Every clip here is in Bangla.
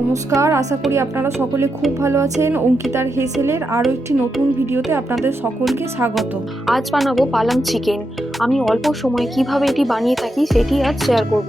নমস্কার, আশা করি আপনারা সকলে খুব ভালো আছেন। অঙ্কিতার হেসেলের আরও একটি নতুন ভিডিওতে আপনাদের সকলকে স্বাগত। আজ বানাবো পালং চিকেন। আমি অল্প সময়ে কীভাবে এটি বানিয়ে থাকি সেটি আজ শেয়ার করব।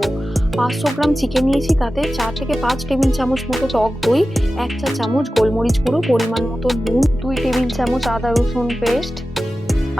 পাঁচশো গ্রাম চিকেন নিয়েছি, তাতে চার থেকে পাঁচ টেবিল চামচ মতো টক দই, এক চা চামচ গোলমরিচ গুঁড়ো, পরিমাণ মতো নুন, দুই টেবিল চামচ আদা রসুন পেস্ট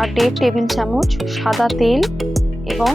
আর দেড় টেবিল চামচ সাদা তেল এবং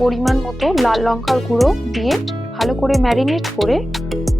পরিমাণ মতো লাল লঙ্কার গুঁড়ো দিয়ে ভালো করে ম্যারিনেট করে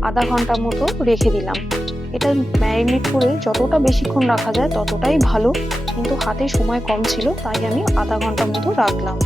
আধা ঘণ্টা মতো রেখে দিলাম। এটা ম্যারিনেট করে যতটা বেশিক্ষণ রাখা যায় ততটাই ভালো, কিন্তু হাতে সময় কম ছিল, তাই আমি আধা ঘণ্টা মতো রাখলাম।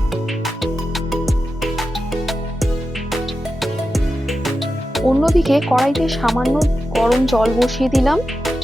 অন্যদিকে কড়াইতে সামান্য গরম জল বসিয়ে দিলাম।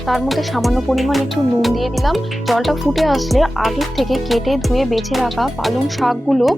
তার মধ্যে সামান্য পরিমাণ একটু নুন দিয়ে দিলাম। জলটা ফুটে আসলে আগের থেকে কেটে ধুয়ে বেছে রাখা পালং শাকগুলো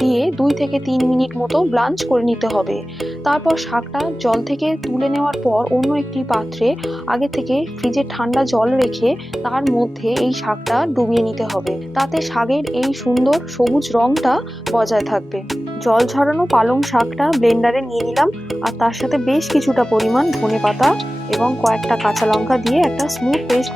দিয়ে দুই থেকে তিন মিনিট মতো ব্লাঞ্চ করে নিতে হবে। তারপর শাকটা জল থেকে তুলে নেওয়ার পর অন্য একটি পাত্রে আগে থেকে ফ্রিজে ঠান্ডা জল রেখে তার মধ্যে এই শাকটা ডুবিয়ে নিতে হবে। তাতে শাকের এই সুন্দর সবুজ রংটা বজায় থাকবে। জল ঝরানো পালং শাকটা ব্লেন্ডারে নিয়ে নিলাম আর তার সাথে বেশ কিছুটা পরিমাণ ধনে পাতা এবং কয়েকটা কাঁচা লঙ্কা দিয়ে একটা স্মুথ পেস্ট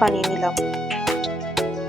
বানিয়ে নিলাম।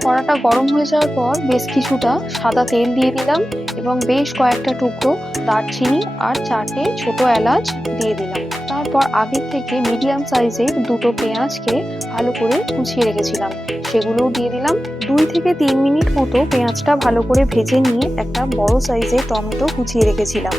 কড়াটা গরম হয়ে যাওয়ার পর বেশ কিছুটা সাদা তেল দিয়ে দিলাম এবং বেশ কয়েকটা টুকরো দারচিনি আর চারটে ছোট এলাচ দিয়ে দিলাম। তারপর আগের থেকে মিডিয়াম সাইজের দুটো পেঁয়াজকে ভালো করে কুচিয়ে রেখেছিলাম। সেগুলোও দিয়ে দিলাম। দুই থেকে তিন মিনিট মতো পেঁয়াজটা ভালো করে ভেজে নিয়ে একটা বড় সাইজের টমেটো কুচিয়ে রেখেছিলাম।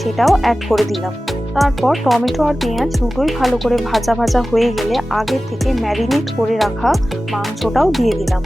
সেটাও অ্যাড করে দিলাম। তারপর টমেটো আর পেঁয়াজ দুটোই ভালো করে ভাজা ভাজা হয়ে গেলে আগে থেকে ম্যারিনেট করে রাখা মাংসটাও দিয়ে দিলাম।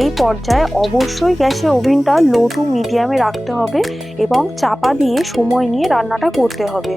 এই পর্যায়ে অবশ্যই গ্যাসের ওভেনটা লো টু মিডিয়ামে রাখতে হবে এবং চাপা দিয়ে সময় নিয়ে রান্নাটা করতে হবে।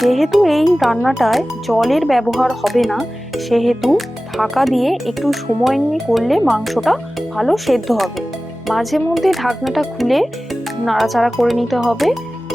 যেহেতু এই রান্নাটায় জলের ব্যবহার হবে না, সেহেতু ঢাকা দিয়ে একটু সময় নিয়ে করলে মাংসটা ভালো সেদ্ধ হবে। মাঝে মধ্যে ঢাকনাটা খুলে নাড়াচাড়া করে নিতে হবে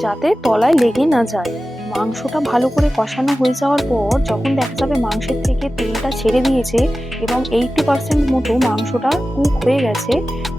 যাতে তলায় লেগে না যায়। মাংসটা ভালো করে কষানো হয়ে যাওয়ার পর যখন দেখা যাবে মাংসের থেকে তেলটা ছেড়ে দিয়েছে এবং এইটটি পার্সেন্ট মতো মাংসটা কুক হয়ে গেছে,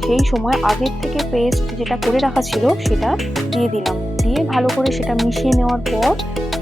সেই সময় আগের থেকে পেস্ট যেটা করে রাখা ছিল সেটা দিয়ে দিলাম। দিয়ে ভালো করে সেটা মিশিয়ে নেওয়ার পর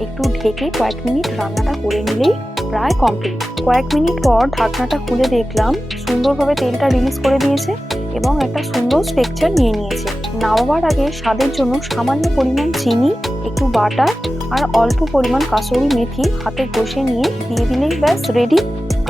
একটু ঢেকে কয়েক মিনিট রান্নাটা করে নিলেই প্রায় কমপ্লিট কয়েক মিনিট পর ঢাকনাটা খুলে দেখলাম সুন্দরভাবে তেলটা রিলিজ করে দিয়েছে এবং একটা সুন্দর স্ট্রেকচার নিয়ে নিয়েছে। নামাবার আগে স্বাদের জন্য সামান্য পরিমাণ চিনি, একটু বাটার আর অল্প পরিমাণ কাসুরি মেথি হাতে ঘষে নিয়ে দিয়ে দিলেই ব্যাস রেডি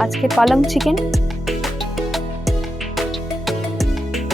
আজকে পালং চিকেন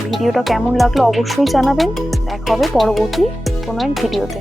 ভিডিওটা কেমন লাগল অবশ্যই জানাবেন। দেখা হবে পরবর্তী কোনো এক ভিডিওতে।